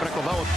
Браковаут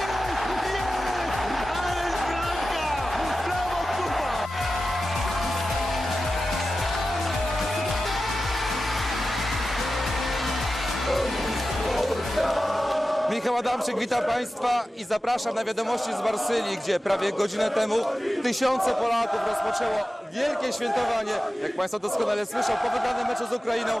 Michał Adamczyk, witam Państwa i zapraszam na wiadomości z Marsylii, gdzie prawie godzinę temu tysiące Polaków rozpoczęło wielkie świętowanie, jak Państwo doskonale słyszą, po wygranym meczu z Ukrainą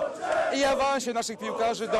i awansie naszych piłkarzy do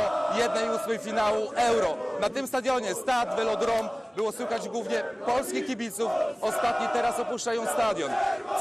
1-8 finału Euro. Na tym stadionie, stad Velodrom, było słychać głównie polskich kibiców. Ostatni teraz opuszczają stadion.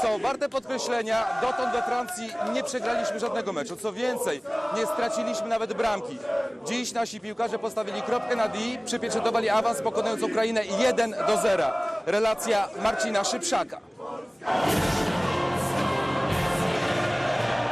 Co warte podkreślenia, dotąd we Francji nie przegraliśmy żadnego meczu. Co więcej, nie straciliśmy nawet bramki. Dziś nasi piłkarze postawili kropkę na D, przypieczętowali awans pokonując Ukrainę 1 do 0. Relacja Marcina Szybszaka.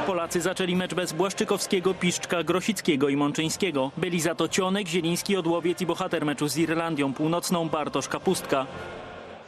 Polacy zaczęli mecz bez Błaszczykowskiego, Piszczka, Grosickiego i Mączyńskiego. Byli za to Cionek, Zieliński, Odłowiec i bohater meczu z Irlandią Północną Bartosz Kapustka.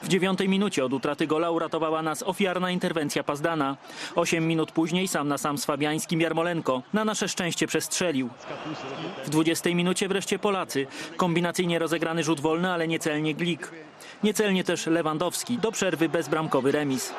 W dziewiątej minucie od utraty gola uratowała nas ofiarna interwencja Pazdana. Osiem minut później sam na sam z Fabiańskim Jarmolenko. Na nasze szczęście przestrzelił. W dwudziestej minucie wreszcie Polacy. Kombinacyjnie rozegrany rzut wolny, ale niecelnie Glik. Niecelnie też Lewandowski. Do przerwy bezbramkowy remis.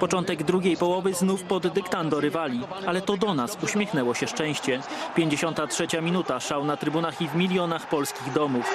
Początek drugiej połowy znów pod dyktando rywali, ale to do nas uśmiechnęło się szczęście. 53 minuta, szał na trybunach i w milionach polskich domów.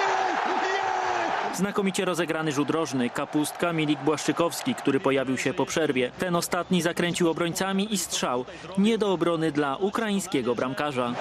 Znakomicie rozegrany rzut rożny, kapustka Milik Błaszczykowski, który pojawił się po przerwie. Ten ostatni zakręcił obrońcami i strzał. Nie do obrony dla ukraińskiego bramkarza.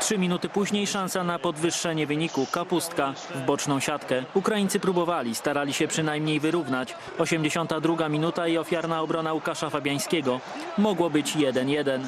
Trzy minuty później szansa na podwyższenie wyniku. Kapustka w boczną siatkę. Ukraińcy próbowali, starali się przynajmniej wyrównać. 82 minuta i ofiarna obrona Łukasza Fabiańskiego. Mogło być 1-1.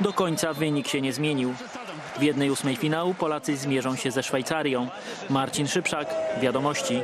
Do końca wynik się nie zmienił. W jednej ósmej finału Polacy zmierzą się ze Szwajcarią. Marcin Szybszak, Wiadomości.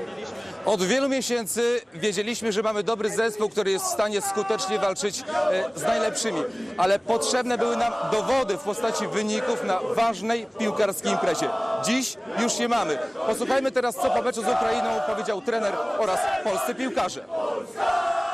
Od wielu miesięcy wiedzieliśmy, że mamy dobry zespół, który jest w stanie skutecznie walczyć e, z najlepszymi, ale potrzebne były nam dowody w postaci wyników na ważnej piłkarskiej imprezie. Dziś już je mamy. Posłuchajmy teraz, co po meczu z Ukrainą powiedział trener oraz polscy piłkarze.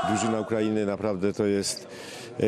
Drużyna Ukrainy naprawdę to jest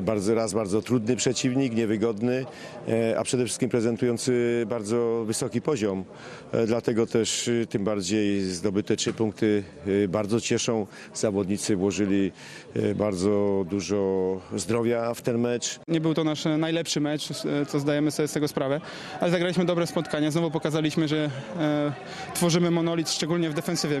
bardzo raz bardzo trudny przeciwnik, niewygodny, e, a przede wszystkim prezentujący bardzo wysoki poziom. E, Dlatego też e, tym bardziej zdobyte trzy punkty e, bardzo cieszą. Zawodnicy włożyli e, bardzo dużo zdrowia w ten mecz. Nie był to nasz najlepszy mecz, e, co zdajemy sobie z tego sprawę, ale zagraliśmy dobre spotkanie. Znowu pokazaliśmy, że e, tworzymy monolit, szczególnie w defensywie,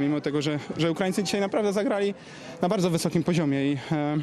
mimo tego, że, że Ukraińcy dzisiaj naprawdę zagrali na bardzo wysokim poziomie i, e,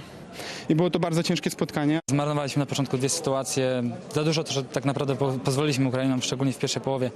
i było to bardzo ciężkie spotkanie. Zmarnowaliśmy na początku dwie sytuacje. Za dużo też tak naprawdę po, pozwoliliśmy Ukrainom, szczególnie w pierwszej połowie.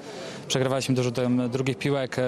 Przegrywaliśmy dużo drugich piłek, e,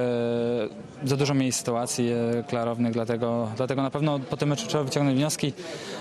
za dużo miejsc sytuacji e, klarownych, dlatego, dlatego na pewno po tym meczu trzeba wyciągnąć wnioski,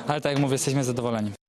ale tak jak mówię, jesteśmy zadowoleni.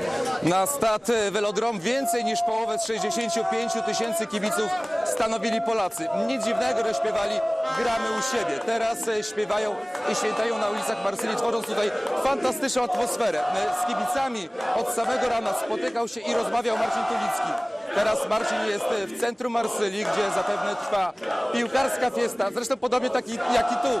Na stad Velodrom więcej niż połowę z 65 tysięcy kibiców stanowili Polacy. Nic dziwnego, że śpiewali gramy u siebie. Teraz e, śpiewają i świętają na ulicach Marsylii, tworząc tutaj fantastyczną atmosferę. E, Z kibicami od samego rana spotykał się i rozmawiał Marcin Tulicki. Teraz Marcin jest e, w centrum Marsylii, gdzie zapewne trwa piłkarska fiesta. Zresztą podobnie taki jak i tu.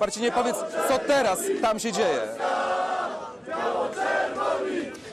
Marcinie, powiedz, co teraz tam się dzieje?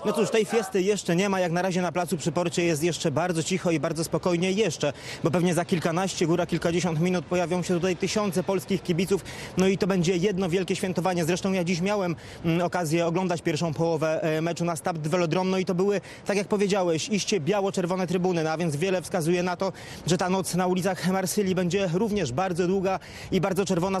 No cóż, tej fiesty jeszcze nie ma. Jak na razie na placu przy porcie jest jeszcze bardzo cicho i bardzo spokojnie jeszcze, bo pewnie za kilkanaście, góra kilkadziesiąt minut pojawią się tutaj tysiące polskich kibiców. No i to będzie jedno wielkie świętowanie. Zresztą ja dziś miałem mm, okazję oglądać pierwszą połowę e, meczu na Stad Velodrom. No i to były, tak jak powiedziałeś, iście biało-czerwone trybuny, no a więc wiele wskazuje na to, że ta noc na ulicach Marsylii będzie również bardzo długa i bardzo czerwona.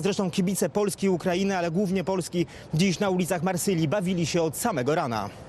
Zresztą kibice Polski Ukrainy, ale głównie Polski dziś na ulicach Marsylii bawili się od samego rana.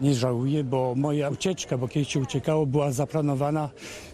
Nie żałuję, bo moja ucieczka, bo kiedyś się uciekało, była zaplanowana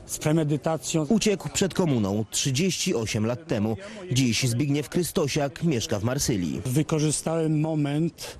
z premedytacją. Uciekł przed komuną 38 lat temu. Dziś Zbigniew Krystosiak mieszka w Marsylii. Wykorzystałem moment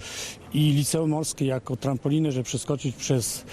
i liceum morskie jako trampolinę, żeby przeskoczyć przez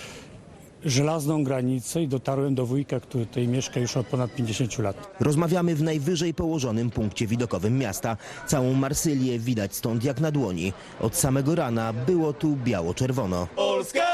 żelazną granicę i dotarłem do wujka, który tutaj mieszka już od ponad 50 lat. Rozmawiamy w najwyżej położonym punkcie widokowym miasta. Całą Marsylię widać stąd jak na dłoni. Od samego rana było tu biało-czerwono. Polska!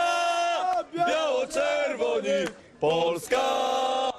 Biało-czerwoni! Polska!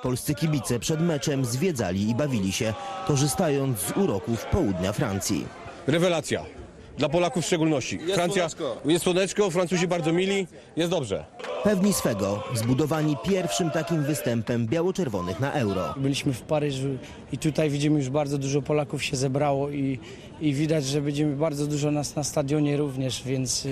Polscy kibice przed meczem zwiedzali i bawili się, korzystając z uroków południa Francji. Rewelacja. Dla Polaków w szczególności. Francja słoneczko. jest słoneczko, Francuzi bardzo mili, jest dobrze. Pewni swego, zbudowani pierwszym takim występem biało-czerwonych na euro. Byliśmy w Paryżu i tutaj widzimy już bardzo dużo Polaków się zebrało i, i widać, że będziemy bardzo dużo nas na stadionie również, więc,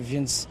więc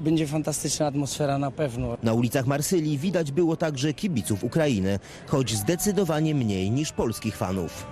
będzie fantastyczna atmosfera na pewno. Na ulicach Marsylii widać było także kibiców Ukrainy, choć zdecydowanie mniej niż polskich fanów.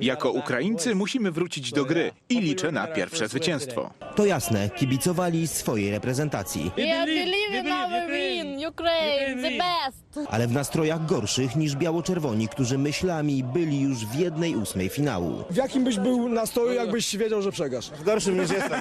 Jako Ukraińcy musimy wrócić do gry i liczę na pierwsze zwycięstwo. To jasne, kibicowali swojej reprezentacji, We believe in our win, Ukraine, the best. ale w nastrojach gorszych niż biało-czerwoni, którzy myślami byli już w jednej ósmej finału. W jakim byś był nastroju, jakbyś wiedział, że przegrasz? W gorszym niż jestem.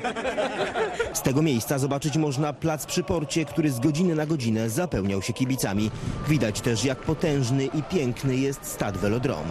Z tego miejsca zobaczyć można plac przy porcie, który z godziny na godzinę zapełniał się kibicami. Widać też, jak potężny i piękny jest stad Velodrome.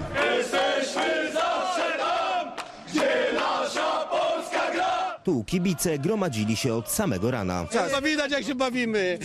Tu kibice gromadzili się od samego rana. Chyba widać, jak się bawimy.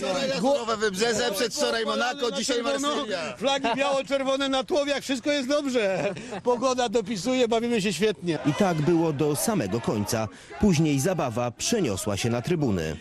Nowe Wybrzeże, przedwczoraj Monako, dzisiaj Marsylia. Flagi biało-czerwone na tłowiach, wszystko jest dobrze. Pogoda dopisuje, bawimy się świetnie. I tak było do samego końca. Później zabawa przeniosła się na trybuny.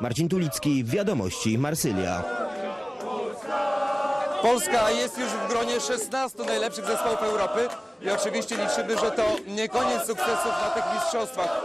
Marcin Tulicki, Wiadomości, Marsylia. Polska jest już w gronie 16 najlepszych zespołów Europy i oczywiście liczymy, że to nie koniec sukcesów na tych mistrzostwach.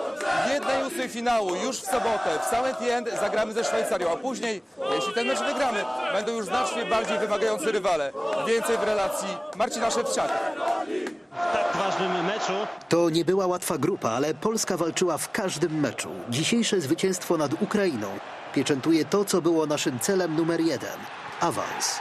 W jednej ósmej finału już w sobotę w Saint-Étienne zagramy ze Szwajcarią, a później, jeśli ten mecz wygramy, będą już znacznie bardziej wymagający rywale. Więcej w relacji Marcina Szewczaka. To nie była łatwa grupa, ale Polska walczyła w każdym meczu. Dzisiejsze zwycięstwo nad Ukrainą pieczętuje to, co było naszym celem numer jeden awans.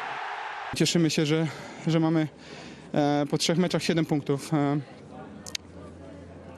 Cieszymy się, że, że mamy e, po trzech meczach 7 punktów. E,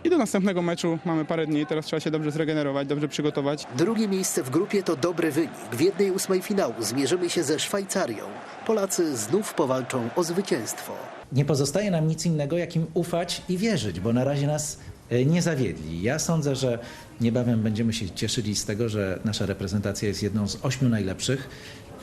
I do następnego meczu mamy parę dni, teraz trzeba się dobrze zregenerować, dobrze przygotować. Drugie miejsce w grupie to dobry wynik. W jednej ósmej finału zmierzymy się ze Szwajcarią. Polacy znów powalczą o zwycięstwo. nie pozostaje nam nic innego, jak im ufać i wierzyć, bo na razie nas e, nie zawiedli. Ja sądzę, że niebawem będziemy się cieszyli z tego, że nasza reprezentacja jest jedną z ośmiu najlepszych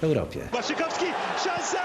w Europie. Błaszczykowski, szansa!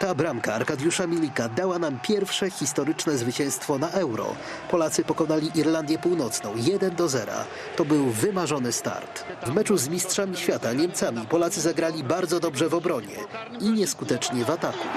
Ta bramka Arkadiusza Milika dała nam pierwsze historyczne zwycięstwo na Euro. Polacy pokonali Irlandię Północną 1 do 0. To był wymarzony start. W meczu z mistrzami świata Niemcami Polacy zagrali bardzo dobrze w obronie i nieskutecznie w ataku.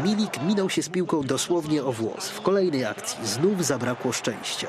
Milik minął się z piłką dosłownie o włos. W kolejnej akcji znów zabrakło szczęścia.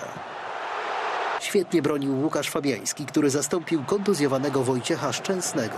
Świetnie bronił Łukasz Fabiański, który zastąpił kontuzjowanego Wojciecha Szczęsnego.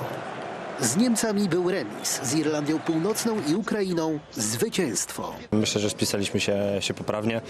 Z Niemcami był remis, z Irlandią Północną i Ukrainą zwycięstwo. Myślę, że spisaliśmy się, się poprawnie.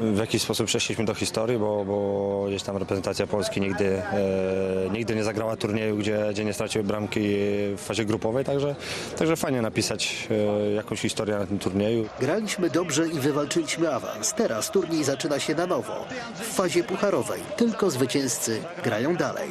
W jakiś sposób przeszliśmy do historii, bo, bo gdzieś tam reprezentacja Polski nigdy, e, nigdy nie zagrała turnieju, gdzie, gdzie nie straciły bramki w fazie grupowej, także, także fajnie napisać e, jakąś historię na tym turnieju. Graliśmy dobrze i wywalczyliśmy awans. Teraz turniej zaczyna się na nowo. W fazie pucharowej tylko zwycięzcy grają dalej.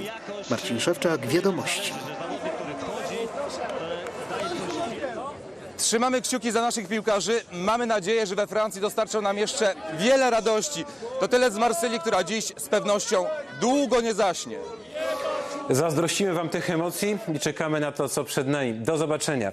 Marcin Szewczak, Wiadomości. Trzymamy kciuki za naszych piłkarzy. Mamy nadzieję, że we Francji dostarczą nam jeszcze wiele radości. To tyle z Marsylii, która dziś z pewnością długo nie zaśnie. Zazdrościmy Wam tych emocji i czekamy na to, co przed nami. Do zobaczenia.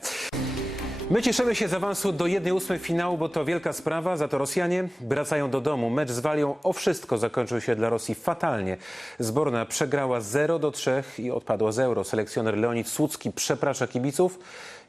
My cieszymy się z awansu do 1-8 finału, bo to wielka sprawa. Za to Rosjanie wracają do domu. Mecz z Walią o wszystko zakończył się dla Rosji fatalnie. Zborna przegrała 0 do 3 i odpadła z euro. Selekcjoner Leonid Słucki przeprasza kibiców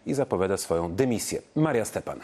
i zapowiada swoją dymisję. Maria Stepan.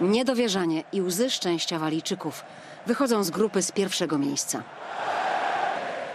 Niedowierzanie i łzy szczęścia Walijczyków wychodzą z grupy z pierwszego miejsca.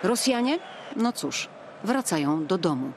Rosjanie? No cóż, wracają do domu.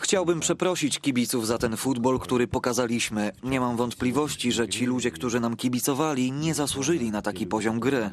Chciałbym przeprosić kibiców za ten futbol, który pokazaliśmy. Nie mam wątpliwości, że ci ludzie, którzy nam kibicowali, nie zasłużyli na taki poziom gry.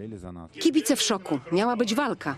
Kibice w szoku. Miała być walka.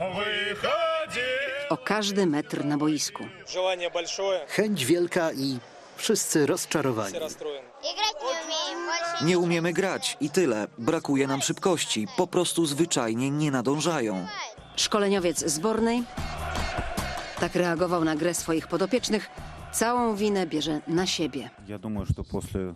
O każdy metr na boisku. Chęć wielka i wszyscy rozczarowani. Nie umiemy grać i tyle. Brakuje nam szybkości. Po prostu zwyczajnie nie nadążają. Szkoleniowiec zbornej tak reagował na grę swoich podopiecznych. Całą winę bierze na siebie.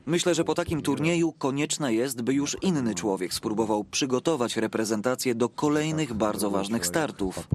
Myślę, że po takim turnieju konieczne jest, by już inny człowiek spróbował przygotować reprezentację do kolejnych bardzo ważnych startów.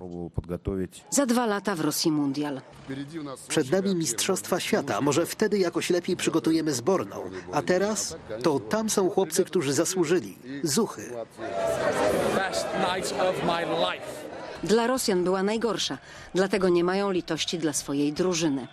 Za dwa lata w Rosji Mundial. Przed nami Mistrzostwa Świata. Może wtedy jakoś lepiej przygotujemy zborną. A teraz to tam są chłopcy, którzy zasłużyli. Zuchy. Dla Rosjan była najgorsza, dlatego nie mają litości dla swojej drużyny.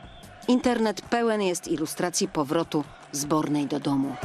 Internet pełen jest ilustracji powrotu zbornej do domu.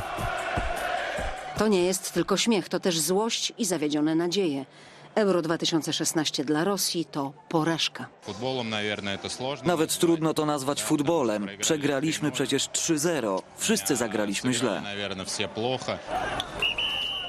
To nie jest tylko śmiech, to też złość i zawiedzione nadzieje. Euro 2016 dla Rosji to porażka. Nawet trudno to nazwać futbolem. Przegraliśmy przecież 3-0. Wszyscy zagraliśmy źle.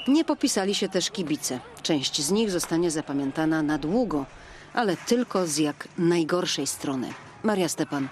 Nie popisali się też kibice. Część z nich zostanie zapamiętana na długo, ale tylko z jak najgorszej strony. Maria Stepan,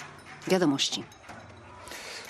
Wiadomości.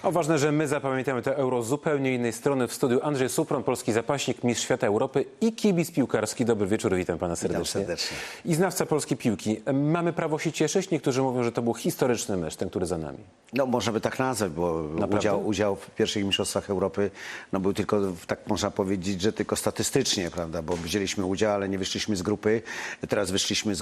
O ważne, że my zapamiętamy to euro z zupełnie innej strony. W studiu Andrzej Supron, polski zapaśnik, mistrz świata Europy i kibic piłkarski. Dobry wieczór, witam pana serdecznie. serdecznie. I znawca polskiej piłki. Mamy prawo się cieszyć. Niektórzy mówią, że to był historyczny mecz, ten, który za nami. No można by tak nazwać, bo udział, udział w pierwszych mistrzostwach Europy no, był tylko, tak można powiedzieć, że tylko statystycznie, prawda, bo wzięliśmy udział, ale nie wyszliśmy z grupy. Teraz wyszliśmy z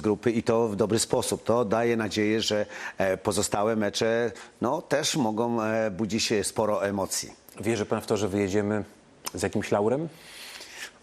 grupy i to w dobry sposób. To daje nadzieję, że e, pozostałe mecze no, też mogą e, budzić sporo emocji. Wierzy pan w to, że wyjedziemy z jakimś laurem?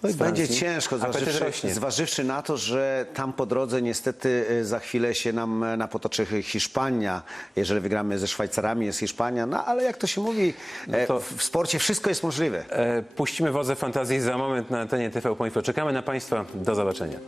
No będzie ciężko, zważywszy, zważywszy na to, że tam po drodze niestety y, za chwilę się nam e, napotoczy Hiszpania. Jeżeli wygramy ze Szwajcarami, jest Hiszpania. No ale jak to się mówi, e, to- w sporcie wszystko jest możliwe. E, puścimy wodze fantazji za moment na antenie TVP Info. Czekamy na państwa. Do zobaczenia.